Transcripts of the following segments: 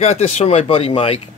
got this from my buddy Mike.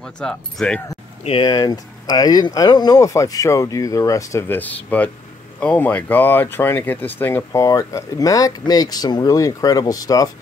What's up? See? And I didn't I don't know if I've showed you the rest of this, but oh my god, trying to get this thing apart. Uh, Mac makes some really incredible stuff,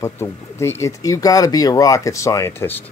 but the, the it, you got to be a rocket scientist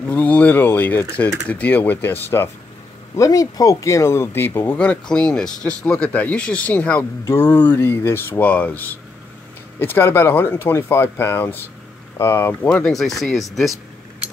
literally to, to, to deal with this stuff. Let me poke in a little deeper. We're going to clean this. Just look at that. You should have seen how dirty this was. It's got about 125 pounds. Um, one of the things I see is this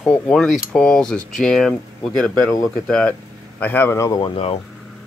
pole, one of these poles is jammed. We'll get a better look at that. I have another one though,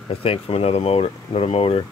I think from another motor. Another motor.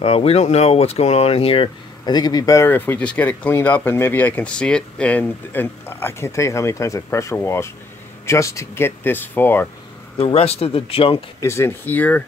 Uh, we don't know what's going on in here. I think it'd be better if we just get it cleaned up and maybe I can see it. And and I can't tell you how many times I've pressure washed just to get this far. The rest of the junk is in here.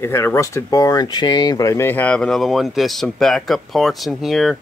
It had a rusted bar and chain, but I may have another one. There's some backup parts in here,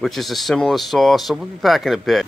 which is a similar saw, so we'll be back in a bit.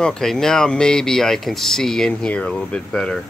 Okay, now maybe I can see in here a little bit better.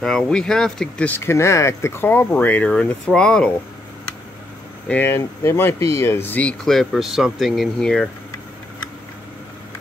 Now we have to disconnect the carburetor and the throttle. And there might be a Z-clip or something in here.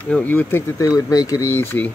You know, you would think that they would make it easy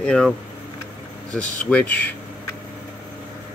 you know, there's a switch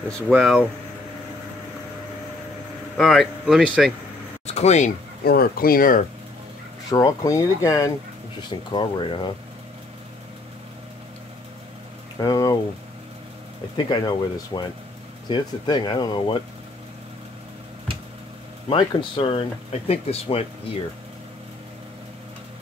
as well. Alright, let me see. It's clean, or cleaner. Sure, I'll clean it again. Interesting carburetor, huh? I don't know. I think I know where this went. See, that's the thing. I don't know what. My concern, I think this went here.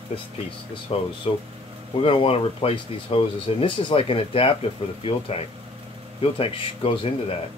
This piece, this hose. So we're going to want to replace these hoses. And this is like an adapter for the fuel tank. Fuel tank goes into that.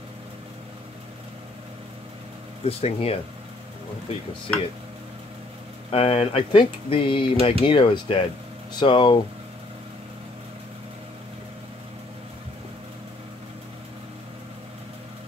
This thing here. Hopefully you can see it. And I think the magneto is dead. So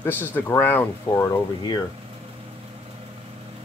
this is the ground for it over here.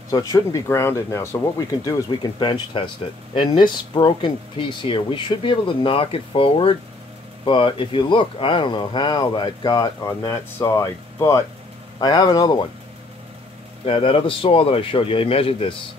So it shouldn't be grounded now. So what we can do is we can bench test it. And this broken piece here, we should be able to knock it forward. But if you look, I don't know how that got on that side. But I have another one. Yeah, that other saw that I showed you, I measured this.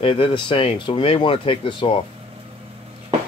They're the same, so we may want to take this off.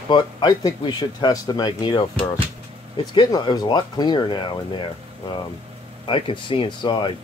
But I think we should test the magneto first. It's getting, it was a lot cleaner now in there. Um, I can see inside.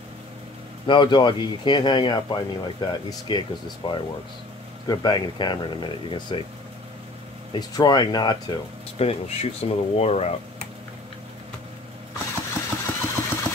No, doggy, you can't hang out by me like that. He's scared because this fireworks. He's going to bang the camera in a minute, you can see. He's trying not to. Spin it and shoot some of the water out.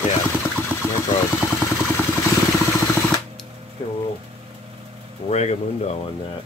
Yeah, no problem. Get a little ragamundo on that.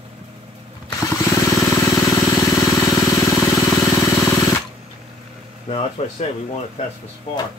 Now, that's what I say, we want to test the spark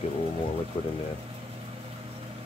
Let's get a little more liquid in there.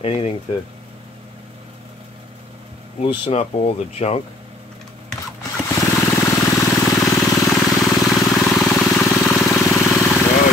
Anything to loosen up all the junk. Oh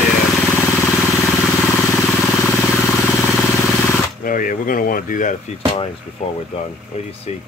yeah. Oh yeah, we're going to want to do that a few times before we're done. What do you see?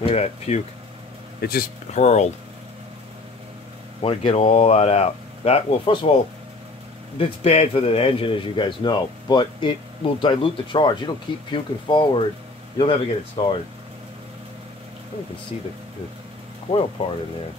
Look at that puke. It just hurled. Want to get all that out. That, well, first of all, it's bad for the engine, as you guys know, but it will dilute the charge. It'll keep puking forward. You'll never get it started. I don't even see the, the coil part in there.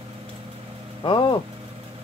Oh,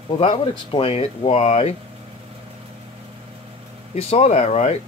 well, that would explain it. Why? You saw that, right?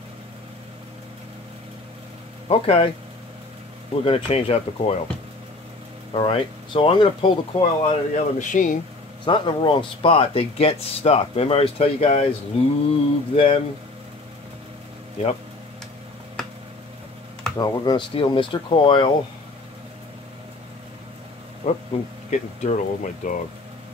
Okay. We're going to change out the coil. All right. So I'm going to pull the coil out of the other machine it's not in the wrong spot. They get stuck. Remember I always tell you guys, lube them. Yep. Now we're going to steal Mr. Coil. Oh, I'm getting dirt all over my dog.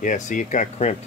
Yeah, see, it got crimped.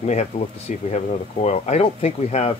We may have to look to see if we have another coil. I don't think we have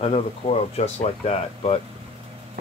another coil just like that, but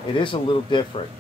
it is a little different.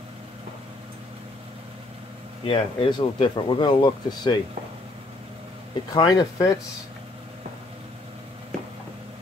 Yeah, it is a little different. We're going to look to see. It kind of fits.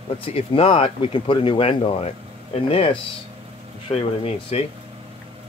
Let's see, if not, we can put a new end on it. And this, I'll show you what I mean, see?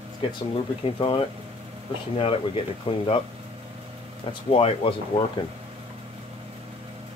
Let's get some lubricant on it, especially now that we're getting it cleaned up. That's why it wasn't working.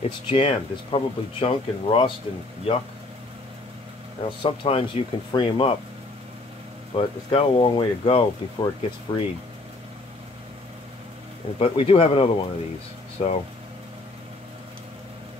It's jammed. There's probably junk and rust and yuck. Now sometimes you can free them up, but it's got a long way to go before it gets freed. But we do have another one of these, so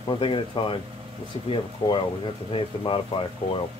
one thing at a time. Let's see if we have a coil. We have to, have to modify a coil.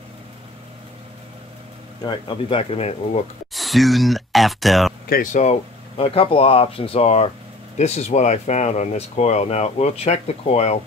Alright, I'll be back in a minute. We'll look. Soon after. Okay, so a couple of options are, this is what I found on this coil. Now, we'll check the coil,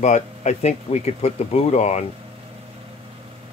but I think we could put the boot on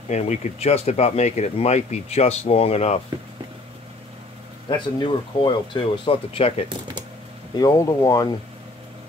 and we could just about make it. It might be just long enough. That's a newer coil too. I still have to check it. The older one,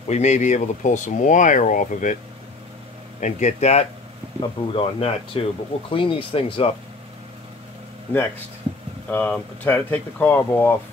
we may be able to pull some wire off of it and get that a boot on that too. But we'll clean these things up next. Um, try to take the carb off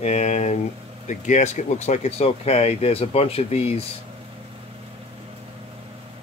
and the gasket looks like it's okay. There's a bunch of these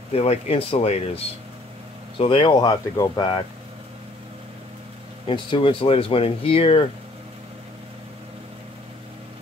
they're like insulators so they all have to go back. And two insulators went in here.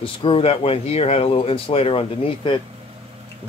The screw that went here had a little insulator underneath it.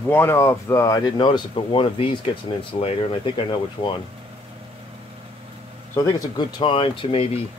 One of the, I didn't notice it, but one of these gets an insulator, and I think I know which one. So I think it's a good time to maybe,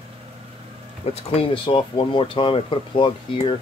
let's clean this off one more time. I put a plug here.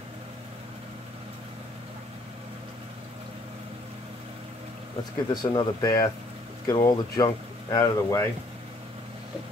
Let's give this another bath. Let's get all the junk out of the way.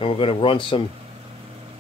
And we're going to run some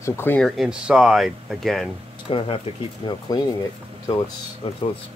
some cleaner inside again. It's going to have to keep you know cleaning it until it's until it's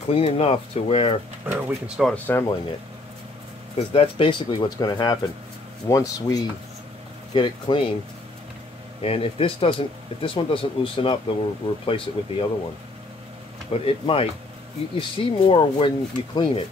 clean enough to where we can start assembling it. Because that's basically what's going to happen once we get it clean. And if this doesn't, if this one doesn't loosen up, then we'll replace it with the other one. But it might. You, you see more when you clean it.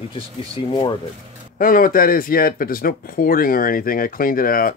You just you see more of it. I don't know what that is yet, but there's no porting or anything. I cleaned it out.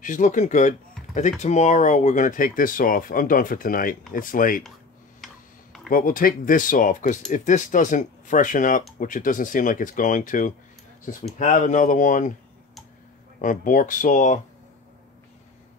She's looking good. I think tomorrow we're going to take this off. I'm done for tonight. It's late. But we'll take this off, because if this doesn't freshen up, which it doesn't seem like it's going to, since we have another one on a Bork saw,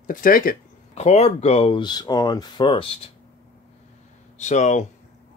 let's take it. Carb goes on first. So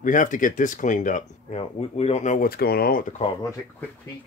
we have to get this cleaned up. You know, we, we don't know what's going on with the carb. Want to take a quick peek?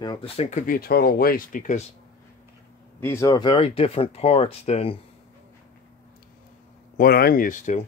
You know, this thing could be a total waste because these are very different parts than what I'm used to.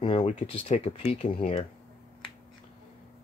You know, we could just take a peek in here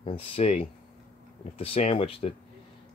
and see if the sandwich that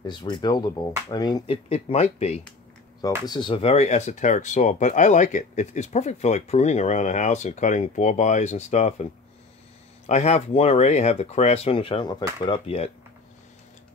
is rebuildable. I mean, it, it might be. So this is a very esoteric saw, but I like it. it. It's perfect for like pruning around the house and cutting 4 bys and stuff. And I have one already. I have the Craftsman, which I don't know if I put up yet.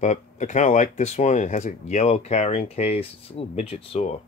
But I kind of like this one. It has a yellow carrying case. It's a little midget saw.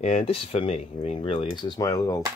And this is for me. I mean, really, this is my little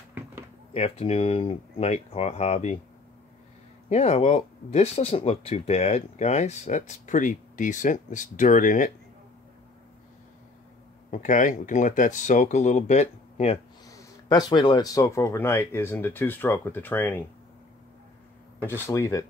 afternoon, night hobby. Yeah, well, this doesn't look too bad, guys. That's pretty decent. There's dirt in it. Okay, we can let that soak a little bit. Yeah. Best way to let it soak for overnight is in the two-stroke with the tranny. And just leave it.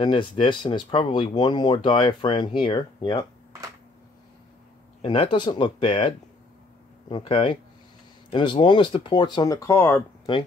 Then there's this, and there's probably one more diaphragm here. Yep. And that doesn't look bad. Okay. And as long as the port's on the carb, okay,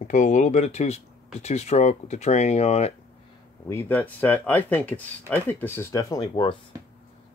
we put a little bit of two, the two-stroke with the training on it. Leave that set. I think it's. I think this is definitely worth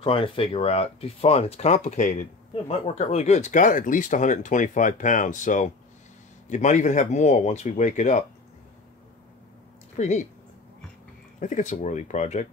trying to figure out. It'd be fun. It's complicated. It might work out really good. It's got at least 125 pounds, so it might even have more once we wake it up. It's pretty neat. I think it's a worthy project.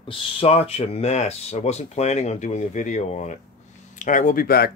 It was such a mess. I wasn't planning on doing a video on it. All right, we'll be back.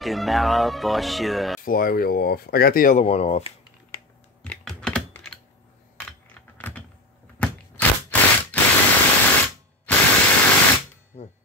Tomorrow for sure. Flywheel off. I got the other one off.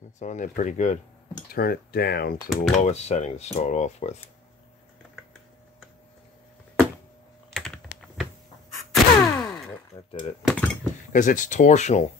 It's on there pretty good. Turn it down to the lowest setting to start off with. Yep, that did it because it's torsional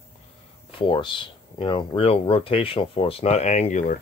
force, you know, real rotational force, not angular.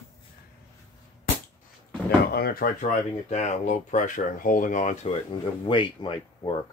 Now I'm going to try driving it down, low pressure, and holding on to it, and the weight might work.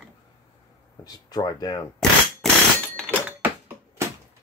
I'll just drive down.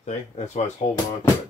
See? That's why I was holding on to it.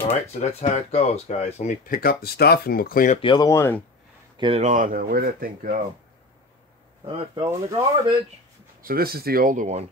Alright, so that's how it goes, guys. Let me pick up the stuff, and we'll clean up the other one and get it on. Now, where'd that thing go? Oh, it fell in the garbage. So this is the older one.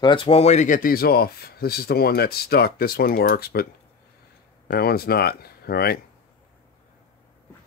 So that's one way to get these off. This is the one that's stuck. This one works, but that one's not. All right.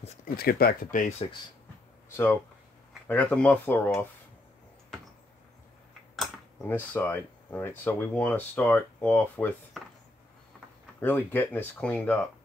Let's, let's get back to basics. So I got the muffler off on this side. All right. So we want to start off with really getting this cleaned up.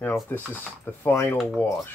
Know, if this is the final wash.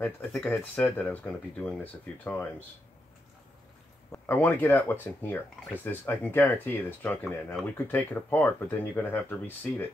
I, I think I had said that I was going to be doing this a few times. I want to get at what's in here because this I can guarantee you there's junk in there. Now we could take it apart, but then you're going to have to reseat it.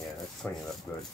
Yeah, that's cleaning up good.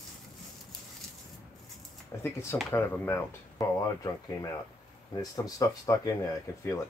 I think it's some kind of a mount. Oh, a lot of junk came out. And there's some stuff stuck in there. I can feel it.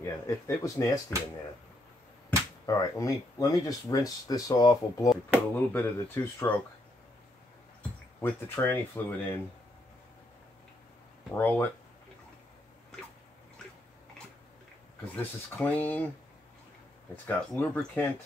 Yeah, it, it was nasty in there. All right, let me let me just rinse this off. We'll blow. Put a little bit of the two-stroke with the tranny fluid in. Roll it. Because this is clean. It's got lubricant.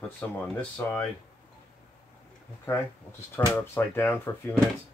Put some on this side. Okay, we'll just turn it upside down for a few minutes.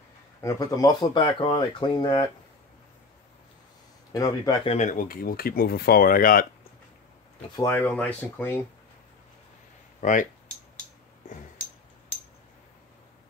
I'm gonna put the muffler back on. I clean that, and I'll be back in a minute. We'll we'll keep moving forward. I got the flywheel nice and clean, right?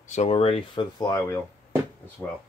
So we're ready for the flywheel as well.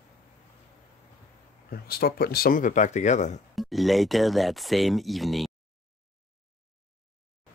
Start putting some of it back together. Later that same evening.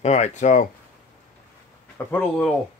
All right, so I put a little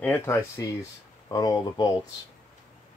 anti-seize on all the bolts.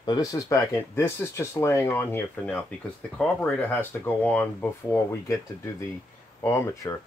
So this is back in. This is just laying on here for now because the carburetor has to go on before we get to do the armature.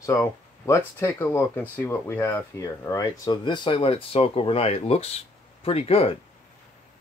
So let's take a look and see what we have here. All right, so this I let it soak overnight. It looks pretty good.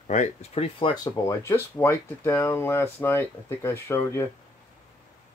Right, it's pretty flexible. I just wiped it down last night. I think I showed you.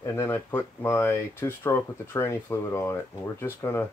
And then I put my two-stroke with the tranny fluid on it. And we're just going to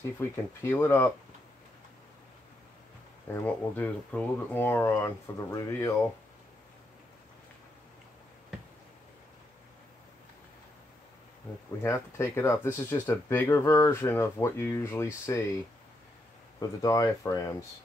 see if we can peel it up. And what we'll do is put a little bit more on for the reveal. We have to take it up. This is just a bigger version of what you usually see for the diaphragms.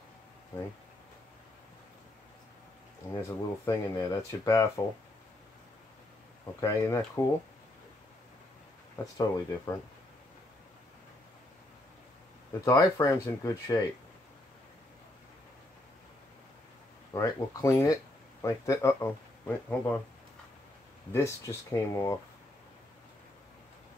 And there's a little thing in there. That's your baffle. Okay, isn't that cool? That's totally different. The diaphragm's in good shape. Alright, we'll clean it like that. Uh-oh. Wait, hold on. This just came off.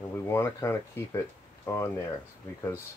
And we want to kind of keep it on there because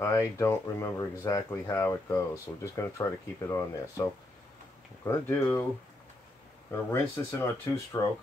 I don't remember exactly how it goes. So we're just going to try to keep it on there. So I'm going to do, I'm going to rinse this in our two-stroke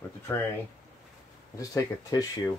with the tranny. Just take a tissue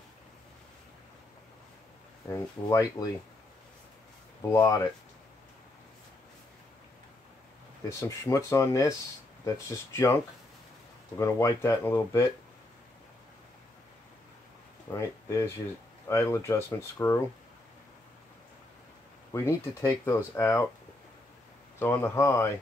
and lightly blot it. There's some schmutz on this. That's just junk. We're going to wipe that in a little bit. Right, there's your idle adjustment screw. We need to take those out. So on the high,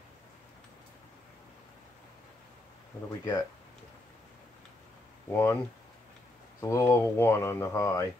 what do we get? One. It's a little over one on the high.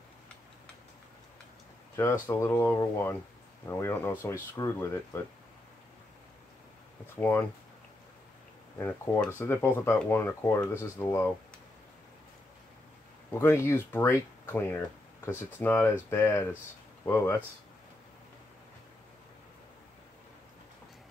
Just a little over one. Now we don't know if somebody screwed with it, but it's one and a quarter. So they're both about one and a quarter. This is the low. We're going to use brake cleaner because it's not as bad as... Whoa, that's...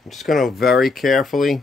I'm just going to very carefully...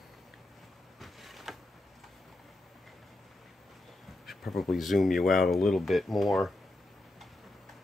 Should probably zoom you out a little bit more.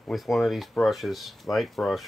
With one of these brushes, light brush,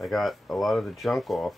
I got a lot of the junk off.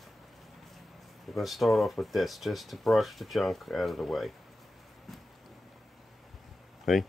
We're going to start off with this, just to brush the junk out of the way. Okay.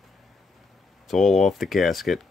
It's all off the gasket.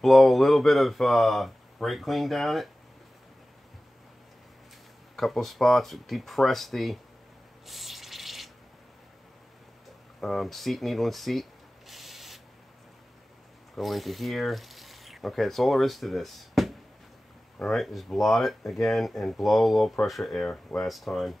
Blow a little bit of uh, brake clean down it. Couple spots. Depress the um, seat, needle and seat. Go into here. Okay, that's all there is to this. Alright, just blot it again and blow low pressure air last time.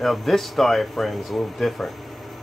Now this diaphragm is a little different.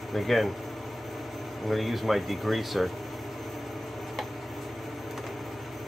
And again, I'm going to use my degreaser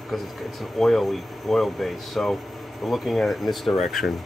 because it's, it's an oily oil base. So we're looking at it in this direction.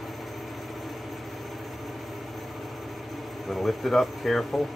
I'm lift it up, careful,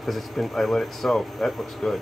because it's been. I let it soak. That looks good.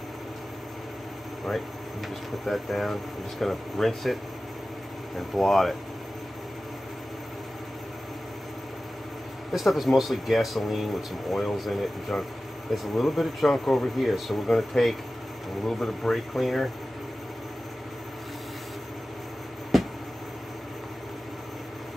All right, you just put that down. I'm just gonna rinse it and blot it. This stuff is mostly gasoline with some oils in it and junk. There's a little bit of junk over here, so we're going to take a little bit of brake cleaner.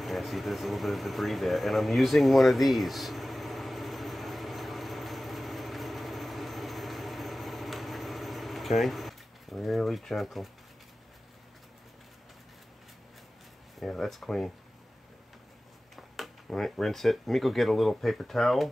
Yeah, see, there's a little bit of debris there. And I'm using one of these. Okay, really gentle. Yeah, that's clean. All right, rinse it. Let me go get a little paper towel.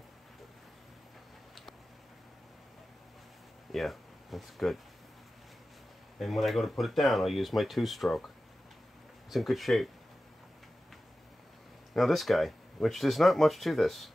Yeah, that's good. And when I go to put it down, I'll use my two-stroke. It's in good shape. Now this guy, which there's not much to this.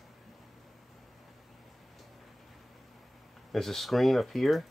There's a screen up here.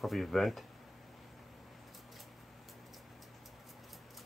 Probably a vent.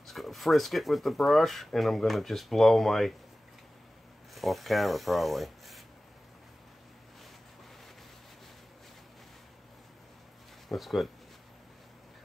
Let's go frisk it with the brush and I'm going to just blow my off camera probably. That's good.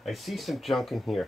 I see some junk in here.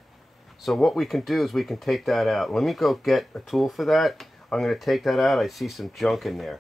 So what we can do is we can take that out. Let me go get a tool for that. I'm going to take that out. I see some junk in there.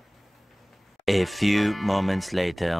A few moments later.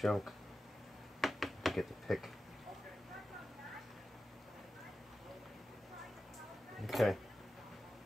junk. Get the pick. Okay.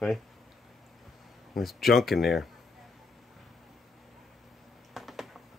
Right? There's junk in there.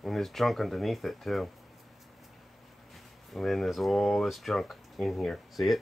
And there's junk underneath it too. And then there's all this junk in here. See it?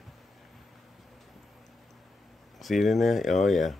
See it in there? Oh yeah.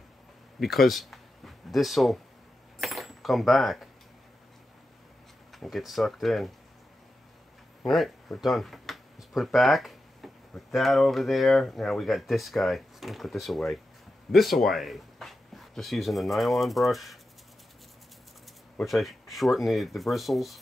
Because this will come back and get sucked in. Alright, we're done. Let's put it back. Put that over there. Now we got this guy. Let me put this away. This away. Just using the nylon brush, which I shorten the, the bristles.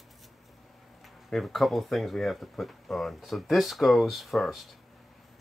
We have a couple of things we have to put on. So this goes first.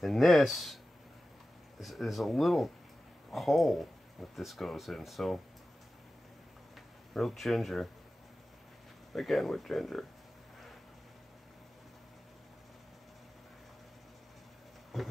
And this is, is a little hole that this goes in. So, real ginger. Again with ginger. I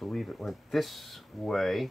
believe it went this way.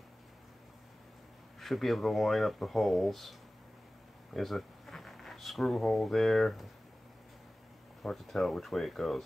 Should be able to line up the holes. There's a screw hole there. Hard to tell which way it goes.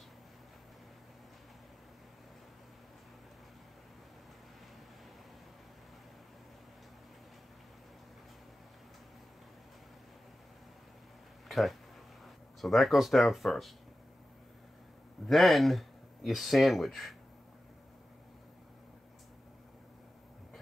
Okay. So that goes down first. Then you sandwich.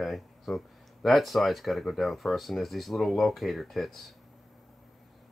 Okay. So that side's got to go down first, and there's these little locator tits.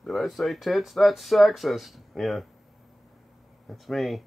Did I say tits? That's sexist. Yeah. That's me.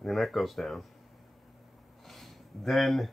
And then that goes down. Then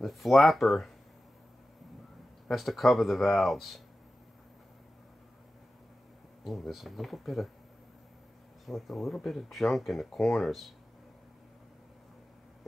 the flapper has to cover the valves. Oh, there's a little bit of, like a little bit of junk in the corners.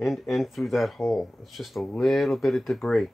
And, and through that hole. It's just a little bit of debris.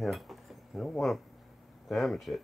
Yeah, you don't want to damage it.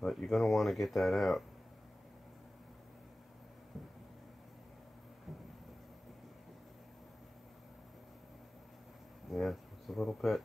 But you're going to want to get that out. Yeah, it's a little bit.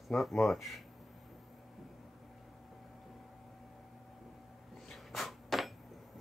It's not much.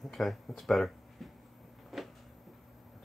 Okay, that's better.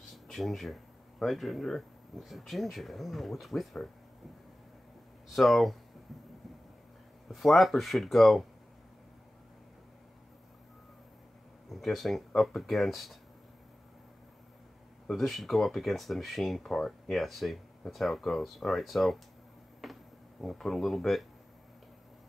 Just Ginger. Hi, Ginger. It's a Ginger. I don't know what's with her. So, the flapper should go, I'm guessing, up against so this should go up against the machine part. Yeah, see, that's how it goes. All right, so I'm gonna put a little bit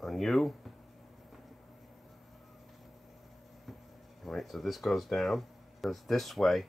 on you. Right, so this goes down, goes this way,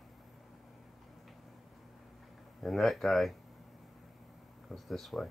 and that guy goes this way.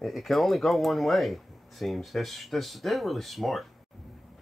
It, it can only go one way, it seems. They're, they're, they're really smart.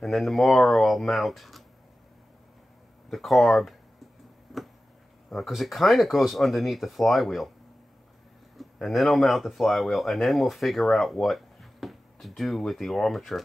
And then tomorrow I'll mount the carb because uh, it kind of goes underneath the flywheel. And then I'll mount the flywheel and then we'll figure out what to do with the armature.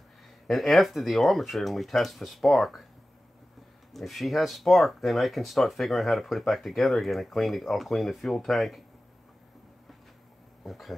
And after the armature and we test for spark, if she has spark, then I can start figuring out how to put it back together again and clean the, I'll clean the fuel tank. Okay.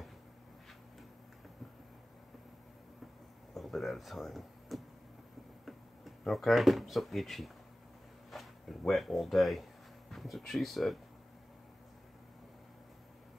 A little bit at a time. Okay, so itchy. And wet all day. That's what she said.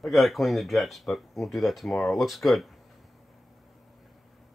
I gotta clean the jets, but we'll do that tomorrow. Looks good.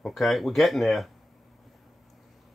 Okay, we're getting there.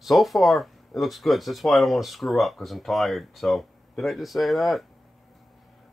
So far, it looks good. So that's why I don't want to screw up, because I'm tired. So, did I just say that?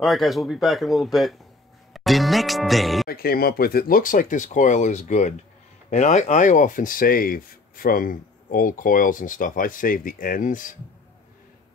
Alright guys, we'll be back in a little bit. The next day... I came up with, it looks like this coil is good. And I, I often save from old coils and stuff. I save the ends.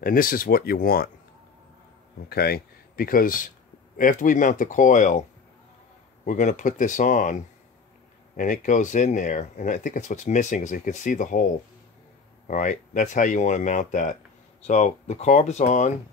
And this is what you want. Okay? Because after we mount the coil, we're going to put this on. And it goes in there. And I think that's what's missing because you can see the hole. Alright? That's how you want to mount that. So the carb is on.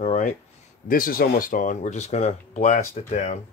Alright? This is almost on. We're just going to blast it down.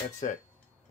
That's it.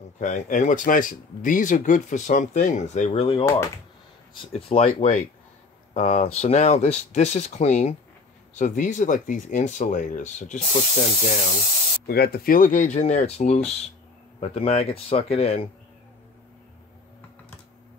Okay, and what's nice, these are good for some things. They really are. It's, it's lightweight. Uh, so now this this is clean. So these are like these insulators. So just push them down. We got the feeler gauge in there. It's loose. Let the maggots suck it in.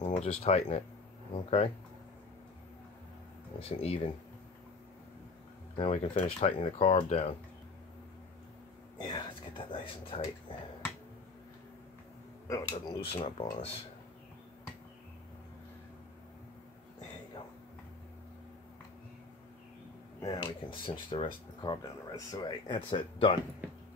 And we'll just tighten it. Okay? Nice and even. Now we can finish tightening the carb down. Yeah, let's get that nice and tight. Oh, it doesn't loosen up on us. There you go. Now we can cinch the rest of the carb down the rest of the way. That's it. Done.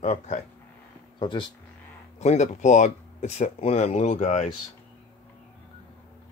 Okay. So just cleaned up a plug. It's one of them little guys.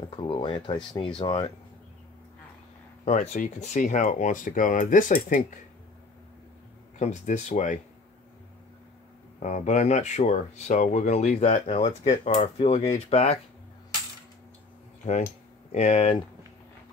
I put a little anti-sneeze on it. Alright, so you can see how it wants to go. Now this, I think, comes this way. Uh, but I'm not sure. So we're going to leave that. Now let's get our fuel gauge back. Okay. And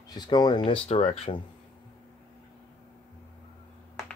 she's going in this direction.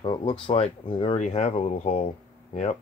So it looks like we already have a little hole. Yep.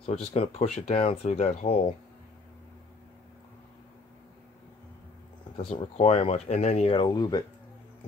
So we're just going to push it down through that hole. It doesn't require much. And then you got to lube it.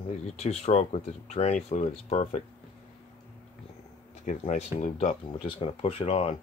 Your two stroke with the tranny fluid is perfect. To get it nice and lubed up and we're just going to push it on.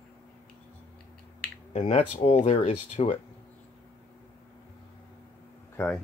And that's all there is to it. Okay.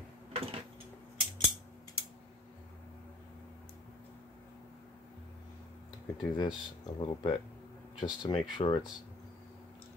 Could do this a little bit just to make sure it's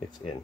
it's in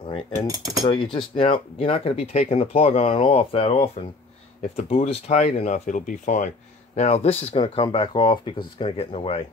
all right and so you just now you're not going to be taking the plug on and off that often if the boot is tight enough it'll be fine now this is going to come back off because it's going to get in the way.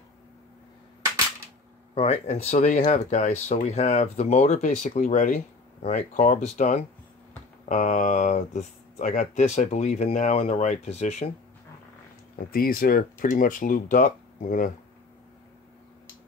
All right, and so there you have it, guys. So we have the motor basically ready. All right, carb is done. Uh, the I got this, I believe, in now in the right position. And these are pretty much lubed up. We're going to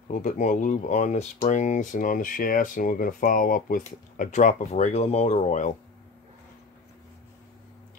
a little bit more lube on the springs and on the shafts, and we're going to follow up with a drop of regular motor oil.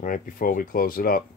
All right, before we close it up.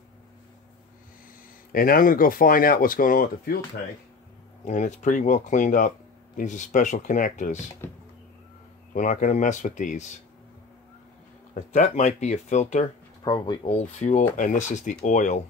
And now I'm going to go find out what's going on with the fuel tank. And it's pretty well cleaned up. These are special connectors. We're not going to mess with these. That might be a filter. Probably old fuel. And this is the oil.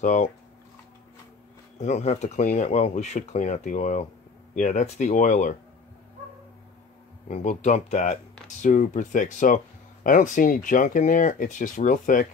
So, we don't have to clean that. Well, we should clean out the oil. Yeah, that's the oiler. And we'll dump that. Super thick. So, I don't see any junk in there. It's just real thick.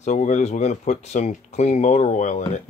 So what we're going to do is we're going to put some clean motor oil in it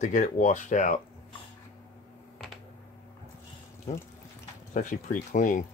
to get it washed out. It's actually pretty clean.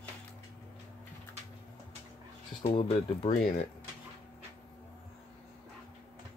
Just a little bit of debris in it.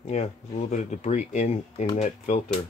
Yeah, a little bit of debris in, in that filter.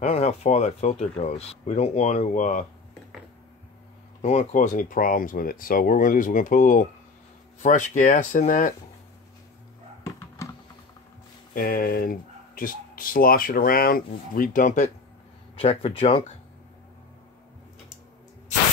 I don't know how far that filter goes. We don't want to, uh, Don't want to cause any problems with it. So what we're going to do is we're going to put a little fresh gas in that. And just slosh it around, redump it, check for junk. And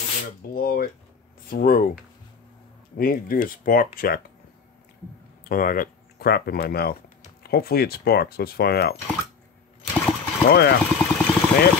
we're going to blow it through. We need to do a spark check. Oh, I got crap in my mouth. Hopefully it sparks. Let's find out. Oh, yeah. Yep.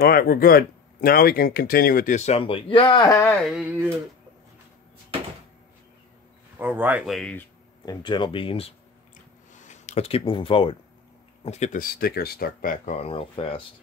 All right, we're good. Now we can continue with the assembly. Yay! All right, ladies and gentle beans. Let's keep moving forward. Let's get this sticker stuck back on real fast.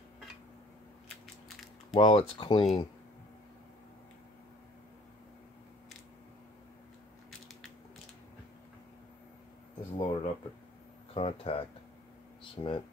While it's clean. Is loaded up with contact cement.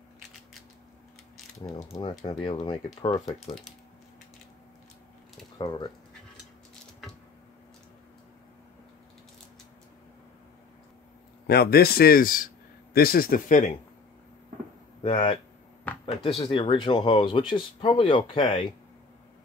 You know, we're not going to be able to make it perfect, but we'll cover it. Now this is this is the fitting that like this is the original hose, which is probably okay.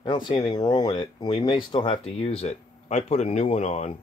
I don't see anything wrong with it. We may still have to use it. I put a new one on.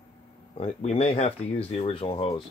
Uh, we may have to use the original hose.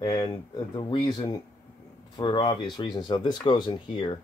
And the reason, for obvious reasons, so this goes in here,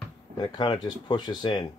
and it kind of just pushes in.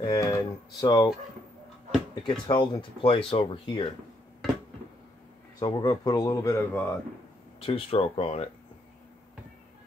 And so it gets held into place over here. So we're going to put a little bit of uh, two-stroke on it.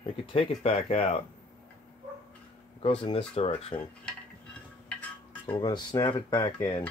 We could take it back out. It goes in this direction. So we're going to snap it back in.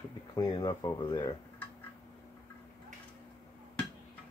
Should be clean enough over there.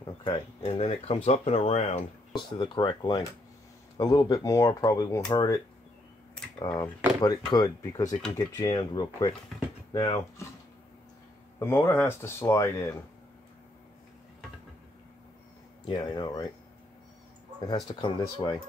Okay, and then it comes up and around close to the correct length. A little bit more probably won't hurt it, um, but it could because it can get jammed real quick. Now, the motor has to slide in. Yeah, I know, right? It has to come this way.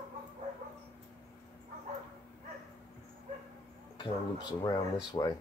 Kind of loops around this way.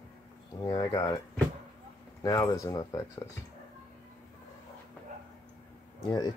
Yeah, I got it. Now there's enough excess. Yeah, it,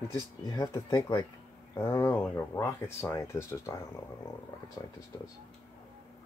you just, you have to think like, I don't know, like a rocket scientist. Just, I don't know, I don't know what a rocket scientist does.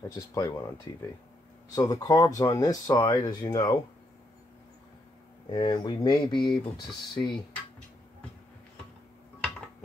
I just play one on TV. So the carb's on this side, as you know. And we may be able to see,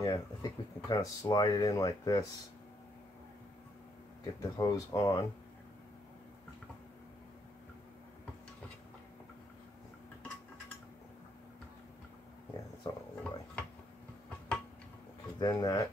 yeah, I think we can kind of slide it in like this. Get the hose on. Yeah, it's not all the way. Okay, then that.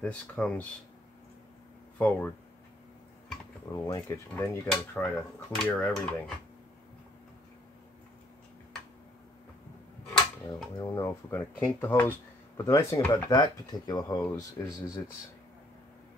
This comes forward, a little linkage, and then you got to try to clear everything. Know, we don't know if we're going to kink the hose, but the nice thing about that particular hose is, is it's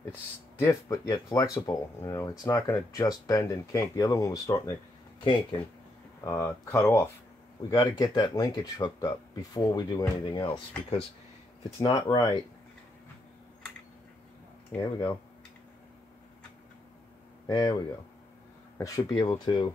it's stiff but yet flexible. You know, it's not going to just bend and kink. The other one was starting to kink, and uh, cut off. We got to get that linkage hooked up before we do anything else because if it's not right, there we go. There we go. I should be able to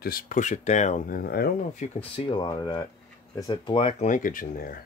just push it down. And I don't know if you can see a lot of that. There's that black linkage in there.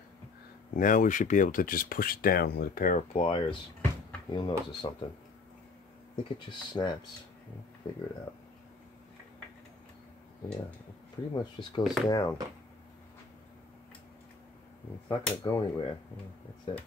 Now we should be able to just push it down with a pair of pliers. You'll notice something. I think it just snaps. We'll figure it out. Yeah, pretty much just goes down. It's not going to go anywhere. That's it.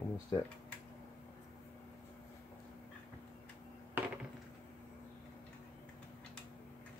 Almost it.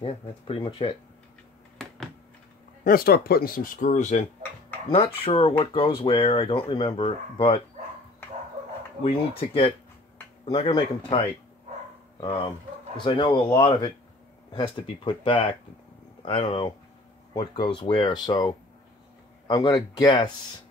Yeah, that's pretty much it. I'm going to start putting some screws in. Not sure what goes where, I don't remember, but we need to get, we're not going to make them tight. Because um, I know a lot of it has to be put back. I don't know what goes where, so I'm going to guess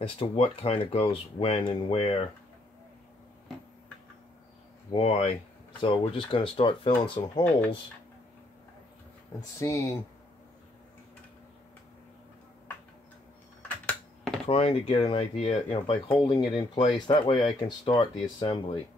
as to what kind of goes when and where. Why. So we're just going to start filling some holes and seeing, trying to get an idea, you know, by holding it in place. That way I can start the assembly.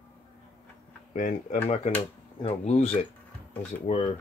And I'm not going to, you know, lose it as it were,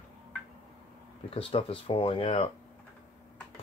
because stuff is falling out.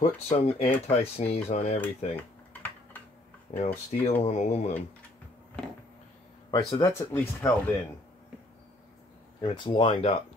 put some anti-seize on everything. You know, steel and aluminum. All right, so that's at least held in. And it's lined up.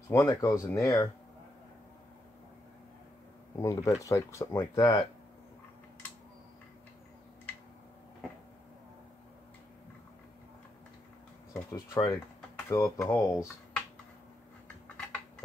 It's one that goes in there. I'm willing to bet it's like something like that. So I'll just try to fill up the holes.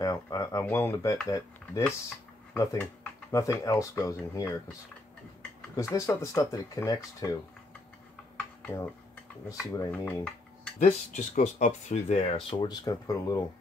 Now, I, am willing to bet that this, nothing, nothing else goes in here, because because this is not the stuff that it connects to. You know, let's see what I mean. This just goes up through there, so we're just going to put a little,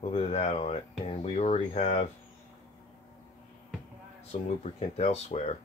little bit of that on it, and we already have some lubricant elsewhere.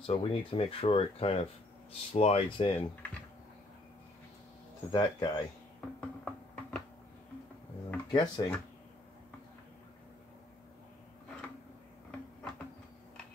So we need to make sure it kind of slides in to that guy. I'm guessing,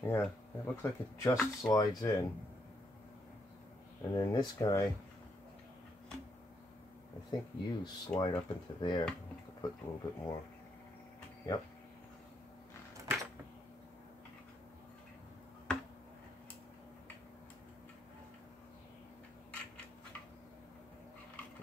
yeah, it looks like it just slides in. And then this guy, I think you slide up into there. To put a little bit more. Yep.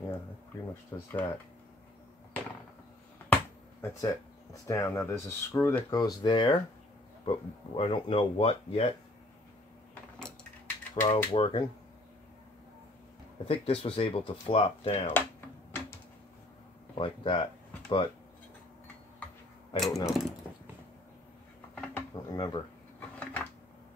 Yeah, that pretty much does that. That's it. It's down. Now there's a screw that goes there, but I don't know what yet. Throttle's working. I think this was able to flop down like that, but I don't know. I don't remember.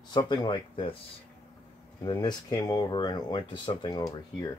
Something like this. And then this came over and it went to something over here.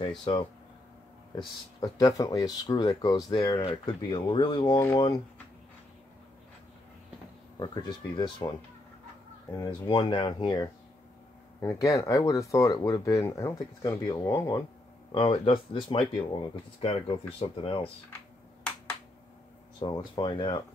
Okay, so it's definitely a screw that goes there. Now it could be a really long one, or it could just be this one. And there's one down here. And again, I would have thought it would have been. I don't think it's going to be a long one. Oh, it does. This might be a long one because it's got to go through something else. So let's find out.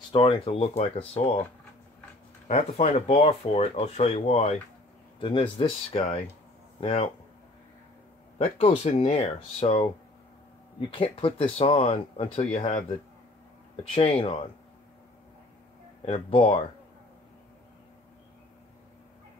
starting to look like a saw. I have to find a bar for it. I'll show you why. Then there's this guy. Now, that goes in there. So you can't put this on until you have the a chain on and a bar.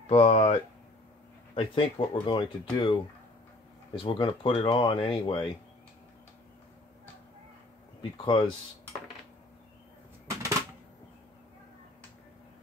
But I think what we're going to do is we're going to put it on anyway because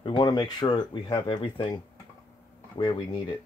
we want to make sure that we have everything where we need it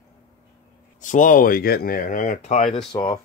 slowly getting there. And I'm going to tie this off.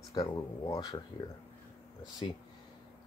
It's got a little washer here. Let's see.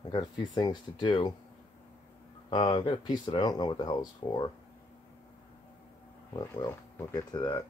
I got a few things to do. Uh, I've got a piece that I don't know what the hell is for. Well, well we'll get to that.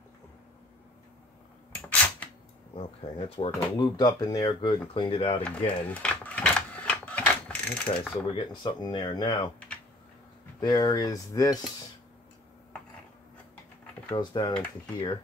Okay, that's working. I lubed up in there good and cleaned it out again. Okay, so we're getting something there. Now, there is this goes down into here.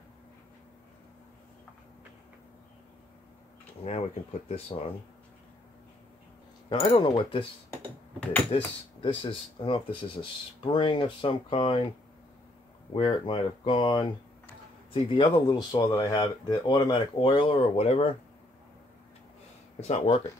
Now we can put this on. Now I don't know what this this this is I don't know if this is a spring of some kind where it might have gone. See the other little saw that I have, the automatic oiler or whatever, it's not working.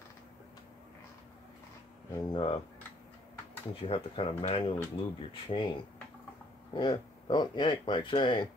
And uh, since you have to kind of manually lube your chain. Yeah, don't yank my chain.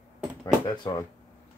Right, that's on.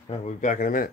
we'll be back in a minute.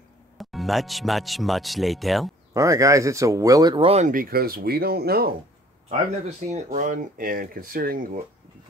Much, much, much later. All right, guys, it's a will it run because we don't know. I've never seen it run, and considering what,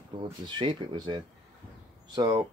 what the shape it was in. So,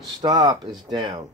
stop is down.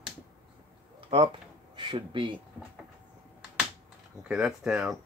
Up should be, okay, that's down.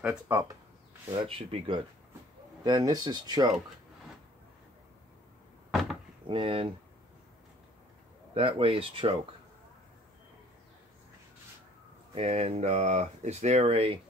That's up. So that should be good. Then this is choke and that way is choke. And uh, is there a,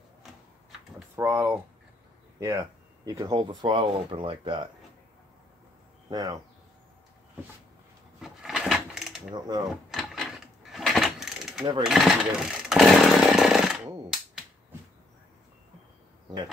a throttle? Yeah, you can hold the throttle open like that. Now, I don't know. It's never easy to. Oh. Yeah.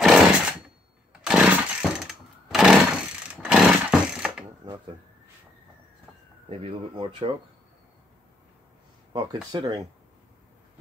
Nothing. Maybe a little bit more choke. Well, considering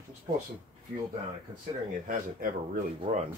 Let's pour some fuel down it, considering it hasn't ever really run.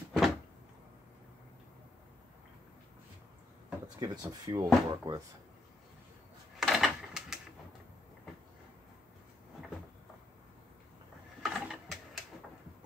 Let's give it some fuel to work with.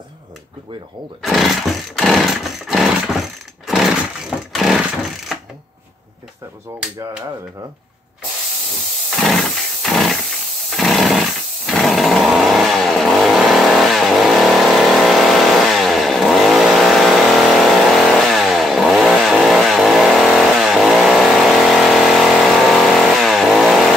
Oh, good way to hold it. I guess that was all we got out of it, huh?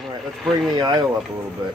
All right, let's bring the idle up a little bit.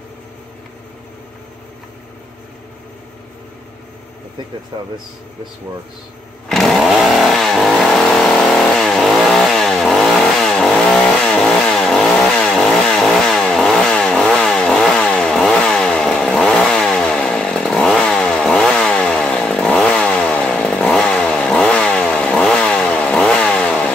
I think that's how this this works.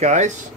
Guys.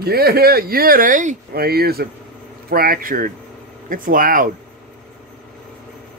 Yeah, yeah, eh? My ears are fractured. It's loud.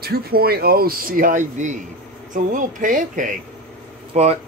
2.0 CID. It's a little pancake, but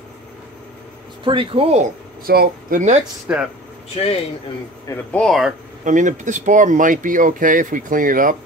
it's pretty cool. So the next step, chain and, and a bar. I mean, this bar might be okay if we clean it up,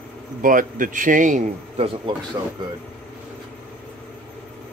but the chain doesn't look so good.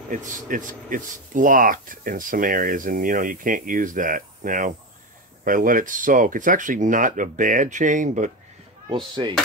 It's it's it's locked in some areas, and you know you can't use that now. If I let it soak, it's actually not a bad chain, but we'll see.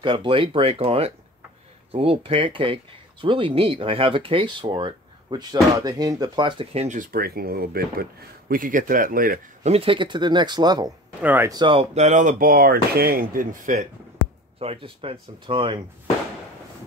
Got a blade brake on it. It's a little pancake. It's really neat, and I have a case for it, which uh, the hin the plastic hinge is breaking a little bit, but we could get to that later. Let me take it to the next level. All right, so that other bar and chain didn't fit, so I just spent some time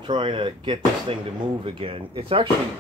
trying to get this thing to move again. It's actually,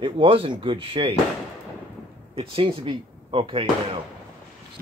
it was in good shape. It seems to be okay now.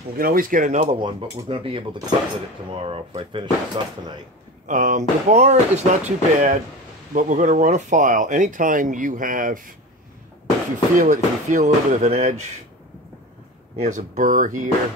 We can always get another one, but we're going to be able to cut with it tomorrow if I finish this up tonight. Um, the bar is not too bad, but we're going to run a file. Anytime you have if you feel it, if you feel a little bit of an edge, he has a burr here.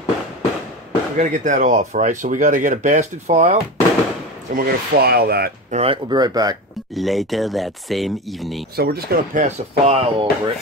We got to get that off, right? So we got to get a bastard file, and we're going to file that. All right, we'll be right back. Later that same evening. So we're just going to pass a file over it.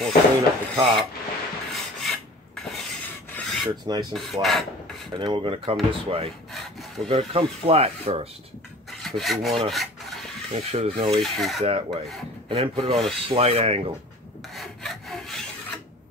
We'll clean up the top. Sure it's nice and flat. And then we're going to come this way. We're going to come flat first. Because we want to make sure there's no issues that way. And then put it on a slight angle.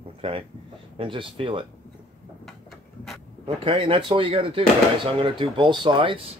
Okay. And just feel it. Okay, and that's all you got to do, guys. I'm going to do both sides.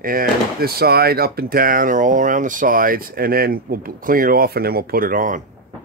And this side up and down or all around the sides. And then we'll clean it off and then we'll put it on.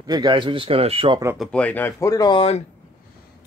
Good, guys. We're just going to sharpen up the blade. Now, I put it on.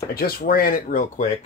I just ran it real quick.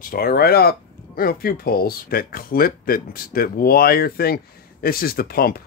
Started right up. You know, a few pulls. That clip, that that wire thing. This is the pump.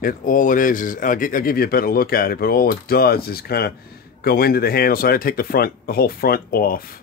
It all it is is I'll, get, I'll give you a better look at it, but all it does is kind of go into the handle. So I had to take the front, the whole front off,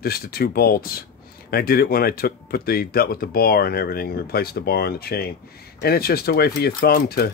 just the two bolts. And I did it when I took put the dealt with the bar and everything, replaced the bar and the chain. And it's just a way for your thumb to,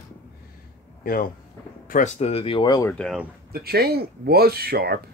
you know, press the the oiler down. The chain was sharp,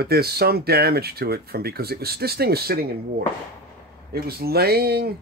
but there's some damage to it from because it was this thing was sitting in water. It was laying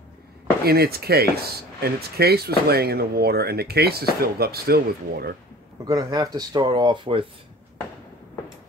in its case, and its case was laying in the water, and the case is filled up still with water. We're going to have to start off with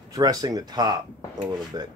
dressing the top a little bit.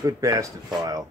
Good bastard file.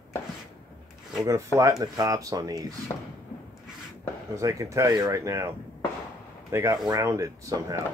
We're going to flatten the tops on these. As I can tell you right now, they got rounded somehow.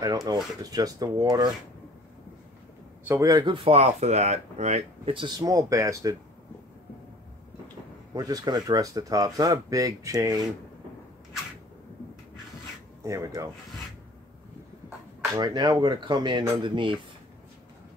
I don't know if it was just the water. So we got a good file for that, right? It's a small bastard. We're just going to dress the top. It's not a big chain. There we go. All right, now we're going to come in underneath.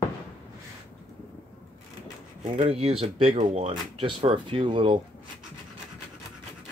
I'm going to use a bigger one just for a few little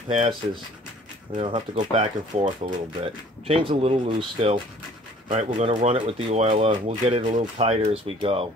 passes. And I'll have to go back and forth a little bit. Chain's a little loose still. All right, we're going to run it with the oiler. Uh, we'll get it a little tighter as we go.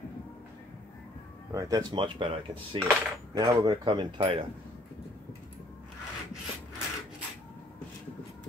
All right, that's much better. I can see it. Now we're going to come in tighter.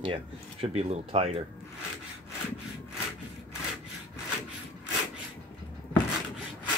Yeah, it should be a little tighter.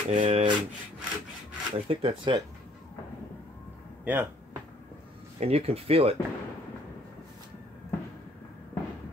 And I think that's it. Yeah. And you can feel it.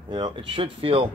You know, it should feel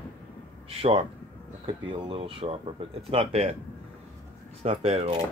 sharp. It could be a little sharper, but it's not bad. It's not bad at all.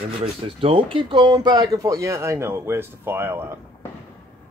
Everybody says, don't keep going back and forth. Yeah, I know. It wears the file out.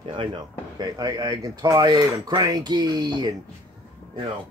Yeah, I know. Okay, I, I get tired, I'm cranky, and, you know,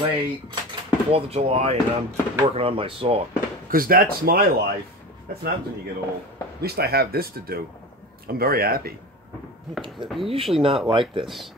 late, 4th of July, and I'm working on my saw. Because that's my life. That's not when you get old. At least I have this to do. I'm very happy. Usually not like this.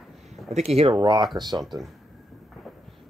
I think he hit a rock or something,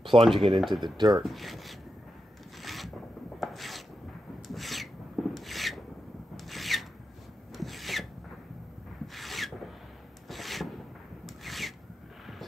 plunging it into the dirt.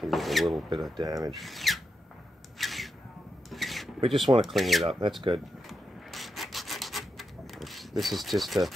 See, there's a little bit of damage. We just want to clean it up. That's good. This is just to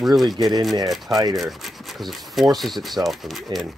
really get in there tighter because it forces itself in.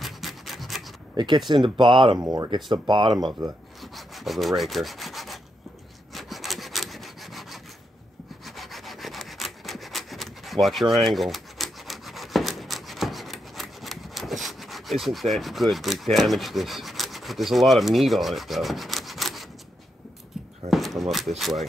It gets in the bottom more. It gets the bottom of the of the raker. Watch your angle. This isn't that good. We damaged this. But there's a lot of meat on it though. Try to come up this way.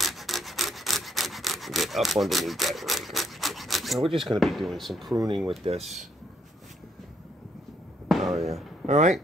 Get up underneath that raker. Now we're just going to be doing some pruning with this. Oh yeah. All right.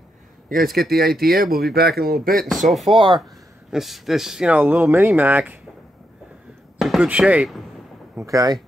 You guys get the idea. We'll be back in a little bit. And so far, this this you know little mini Mac is in good shape. Okay.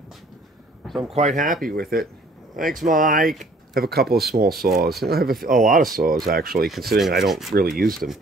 So I'm quite happy with it. Thanks, Mike. I have a couple of small saws. I have a, a lot of saws actually, considering I don't really use them.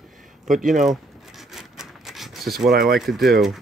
But you know, this is what I like to do.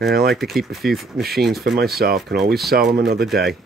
And I like to keep a few machines for myself. Can always sell them another day.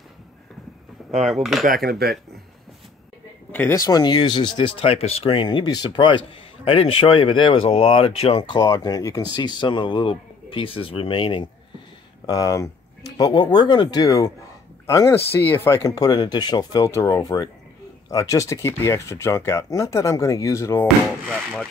All right, we'll be back in a bit. Okay, this one uses this type of screen, and you'd be surprised. I didn't show you, but there was a lot of junk clogged in it. You can see some of the little pieces remaining. Um, but what we're going to do, I'm going to see if I can put an additional filter over it. uh, just to keep the extra junk out. Not that I'm going to use it all that much,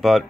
but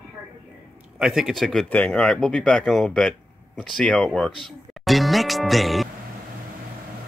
I think it's a good thing. All right, we'll be back in a little bit. Let's see how it works. The next day,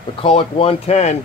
McCulloch 110,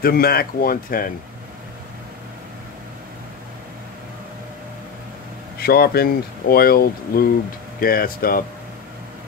the Mac 110. Sharpened, oiled, lubed, gassed up,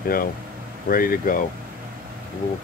you know, ready to go. A little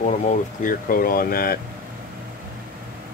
automotive clear coat on that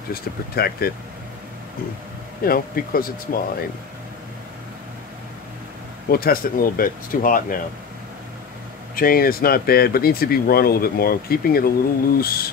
just to protect it, you know, because it's mine. We'll test it in a little bit. It's too hot now. Chain is not bad, but needs to be run a little bit more. I'm keeping it a little loose.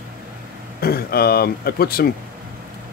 Um, I put some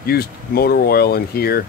used motor oil in here.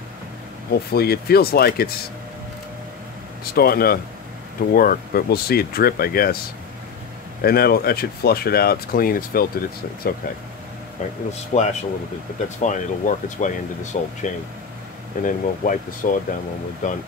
Hopefully, it feels like it's starting to to work, but we'll see it drip, I guess. And that'll that should flush it out. It's clean. It's filtered. It's it's okay. Right, it'll splash a little bit, but that's fine. It'll work its way into this old chain, and then we'll wipe the saw down when we're done.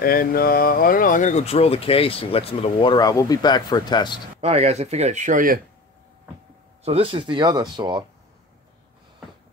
And uh, I don't know, I'm to go drill the case and let some of the water out. We'll be back for a test. All right, guys, I figured I'd show you. So this is the other saw.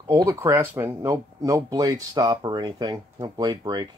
Older Craftsman, no no blade stop or anything, no blade brake.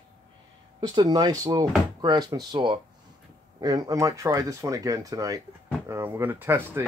Just a nice little Craftsman saw. And I might try this one again tonight. Uh, we're going to test the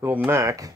little Mac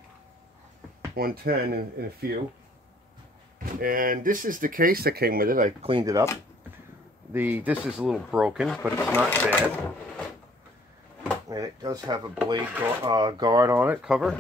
110 in, in a few. And this is the case that came with it. I cleaned it up. The This is a little broken, but it's not bad. And it does have a blade uh, guard on it, cover.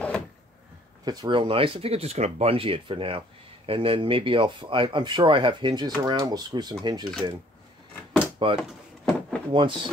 Fits real nice. I think I'm just going to bungee it for now. And then maybe I'll, I, I'm sure I have hinges around. We'll screw some hinges in. But once,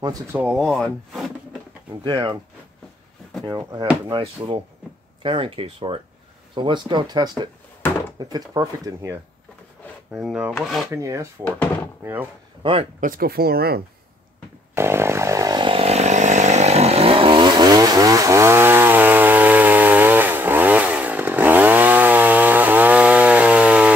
once it's all on and down, you know, I have a nice little carrying case for it. So let's go test it. It fits perfect in here. And uh, what more can you ask for? You know? All right, let's go fool around.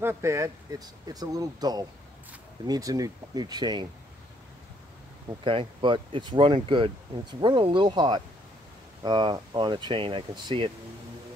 Not bad. It's a little dull. It needs a new new chain. Okay, but it's running good. It's running a little hot uh, on the chain. I can see it.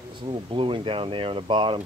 There's a little bluing down there on the bottom.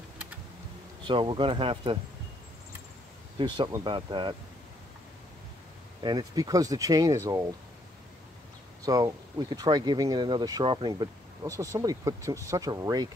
So we're going to have to do something about that. And it's because the chain is old. So we could try giving it another sharpening, but also somebody put too, such a rake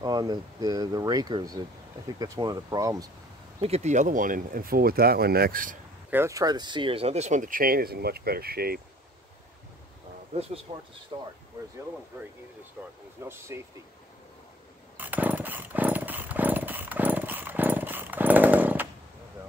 on the, the, the rakers that I think that's one of the problems. Me get the other one and, and fool with that one next. Okay, let's try the Sears. Now this one, the chain is in much better shape. Uh, this was hard to start, whereas the other one's very easy to start. There's no safety. There we go.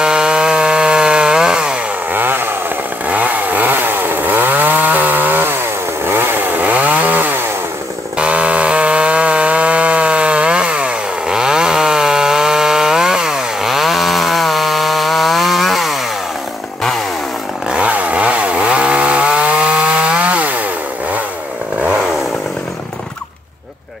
Okay.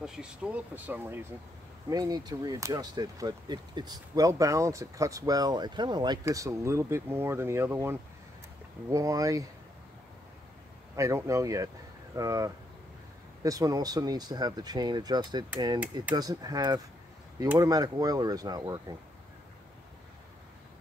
Well, she stalled for some reason. May need to readjust it, it's well balanced. It cuts well. I kind of like this a little bit more than the other one. Why? I don't know yet. Uh, This one also needs to have the chain adjusted and it doesn't have, the automatic oiler is not working.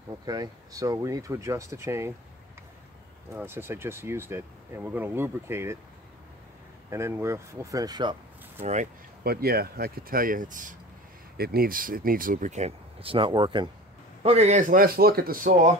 Okay, so we need to adjust the chain uh, since I just used it and we're going to lubricate it and then we'll, we'll finish up. All right, but yeah, I could tell you it's it needs it needs lubricant. It's not working. Okay, guys, last look at the saw.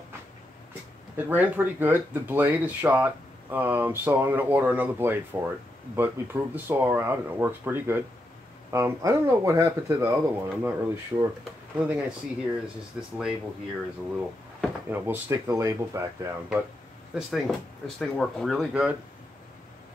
It ran pretty good. The blade is shot, um, so I'm going to order another blade for it. But we proved the saw out, and it works pretty good. Um, I don't know what happened to the other one. I'm not really sure. The only thing I see here is, is this label here is a little, you know, we'll stick the label back down. But this thing, this thing worked really good.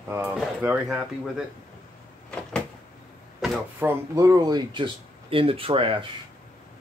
Um, very happy with it. You know, from literally just in the trash,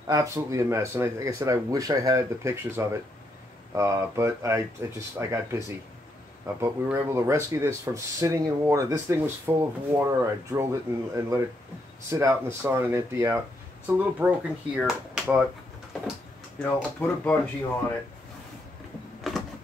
absolutely a mess. And I, like I said, I wish I had the pictures of it, uh, but I, I just I got busy. Uh, but we were able to rescue this from sitting in water. This thing was full of water. I drilled it and, and let it sit out in the sun and empty out. It's a little broken here, but you know I'll put a bungee on it,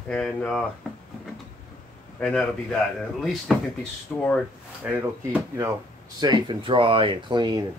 and uh, and that'll be that. And at least it can be stored, and it'll keep you know safe and dry and clean. And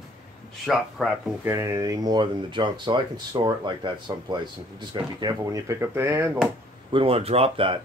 shop crap won't get in it any more than the junk, so I can store it like that someplace. And you just got to be careful when you pick up the handle. We don't want to drop that.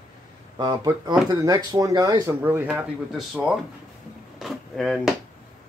Uh, but on to the next one, guys. I'm really happy with this saw. And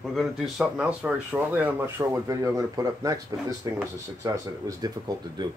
we're going to do something else very shortly. I'm not sure what video I'm going to put up next, but this thing was a success and it was difficult to do.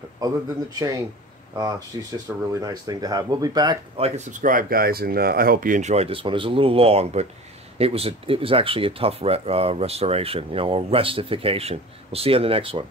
But other than the chain, uh, she's just a really nice thing to have. We'll be back. Like and subscribe, guys, and uh, I hope you enjoyed this one. It was a little long, but it was a, it was actually a tough re uh, restoration, you know, or restification. We'll see you on the next one.